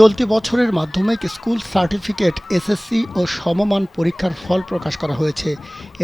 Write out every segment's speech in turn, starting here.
চলতি বছরের মাধ্যমিক স্কুল সার্টিফিকেট এসএসসি ও সমমান পরীক্ষার ফল প্রকাশ করা হয়েছে।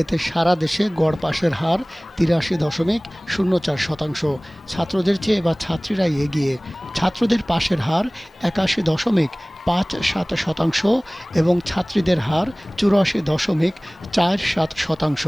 এতে সারা দেশে গড় পাশের হার তিরাশি দশমিক শূন্য চার শতাংশ। ছাত্রদের চেয়ে বা ছাত্রীরাই এগিয়ে। ছাত্রদের পাশের হার একাশি দশমিক পাঁচ সাত শতাংশ এবং ছাত্রীদের হার চুরাশি দশমিক চার সাত শতাংশ।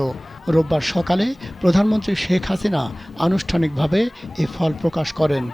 রোববার সকালে প্রধানমন্ত্রী শেখ হাসিনা আনুষ্ঠানিকভাবে এ ফল প্রকাশ করেন।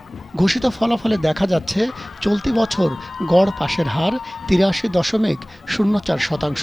ঘোষিত ফলাফলে দেখা যাচ্ছে, চলতি বছর গড় পাশের হার তিরাশি দশমিক শূন্য চার শতাংশ।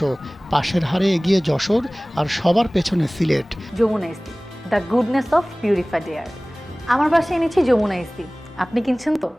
পাশের হারে এগিয়ে যশোর আর সবার পেছনে Sylhet. Jamuna EC the goodness of purified air. আমার বাসায় এনেছি যমুনা ইসি আপনি কিনছেন তো?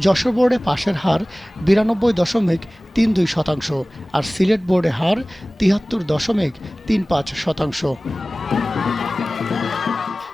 যশোর বোর্ডে পাশের হার বিরানব্বই দশমিক তিন দুই শতাংশ আর সিলেট বোর্ডে হার তিয়াত্তর দশমিক তিন পাঁচ শতাংশ।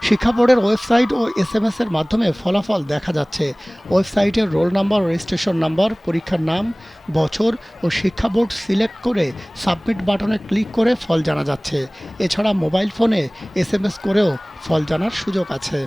শিক্ষা বোর্ডের ওয়েবসাইট ও এস এম এর মাধ্যমে ফলাফল দেখা যাচ্ছে। ওয়েবসাইটের রোল নাম্বার, রেজিস্ট্রেশন নাম্বার, পরীক্ষার নাম, বছর ও শিক্ষা বোর্ড সিলেক্ট করে সাবমিট বাটনে ক্লিক করে ফল জানা যাচ্ছে। এছাড়া মোবাইল ফোনে এস করেও ফল জানার সুযোগ আছে।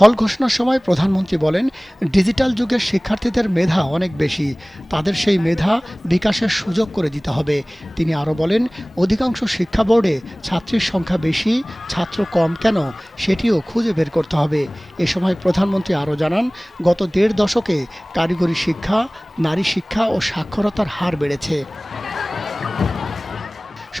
ফল ঘোষণার সময় প্রধানমন্ত্রী বলেন, ডিজিটাল যুগের শিক্ষার্থীদের মেধা অনেক বেশি। তাদের সেই মেধা বিকাশের সুযোগ করে দিতে হবে। তিনি আরও বলেন, অধিকাংশ শিক্ষা বোর্ডে ছাত্রীর সংখ্যা বেশি, ছাত্র কম কেন? সেটিও খুঁজে বের করতে হবে। এ সময় প্রধানমন্ত্রী আরও জানান, গত দেড় দশকে কারিগরি শিক্ষা, নারী শিক্ষা ও সাক্ষরতার হার বেড়েছে।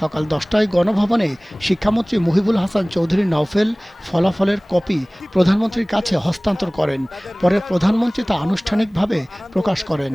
সকাল দশটায় গণভবনে শিক্ষামন্ত্রী মহিবুল হাসান চৌধুরী নওফেল ফলাফলের কপি প্রধানমন্ত্রীর কাছে হস্তান্তর করেন। পরে প্রধানমন্ত্রী তা আনুষ্ঠানিকভাবে প্রকাশ করেন।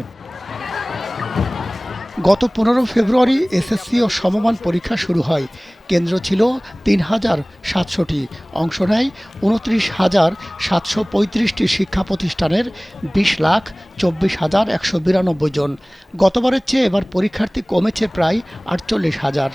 গত পনেরো ফেব্রুয়ারি এসএসসি ও সমমান পরীক্ষা শুরু হয়। কেন্দ্র ছিল তিন হাজার সাতশোটি। অংশ নেয় উনত্রিশ হাজার সাতশো পঁয়ত্রিশটি শিক্ষা প্রতিষ্ঠানের বিশ লাখ চব্বিশ হাজার একশো বিরানব্বই জন। গতবারের চেয়ে এবার পরীক্ষার্থী কমেছে প্রায় আটচল্লিশ হাজার।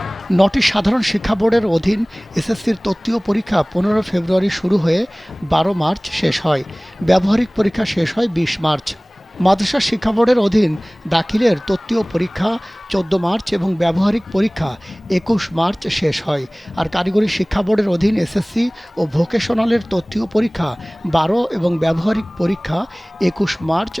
নটি সাধারণ শিক্ষা বোর্ডের অধীন এসএসসির তত্ত্বীয় পরীক্ষা পনেরো ফেব্রুয়ারি শুরু হয়ে বারো মার্চ শেষ হয়। ব্যবহারিক পরীক্ষা শেষ হয় বিশ মার্চ। মাদ্রাসা শিক্ষা বোর্ডের অধীন দাখিলের তত্ত্বীয় পরীক্ষা চোদ্দ মার্চ এবং ব্যবহারিক পরীক্ষা একুশ মার্চ শেষ হয়। আর কারিগরি শিক্ষা বোর্ডের অধীন এসএসসি ও ভোকেশনালের তত্ত্বীয় পরীক্ষা বারো এবং ব্যবহারিক পরীক্ষা একুশ মার্চ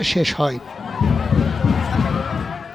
শেষ হয়।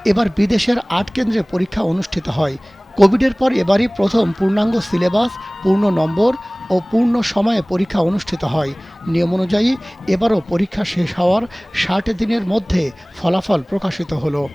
এবার বিদেশের আট কেন্দ্রে পরীক্ষা অনুষ্ঠিত হয়। কোভিডের পর এবারই প্রথম পূর্ণাঙ্গ সিলেবাস, পূর্ণ নম্বর ও পূর্ণ সময়ে পরীক্ষা অনুষ্ঠিত হয়। নিয়ম অনুযায়ী এবারও পরীক্ষা শেষ হওয়ার ষাট দিনের মধ্যে ফলাফল প্রকাশিত হলো।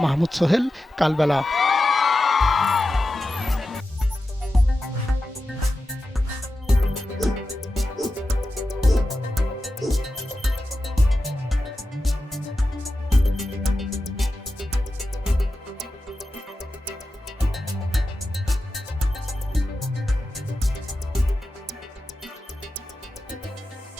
মাহমুদ সোহেল, কালবেলা।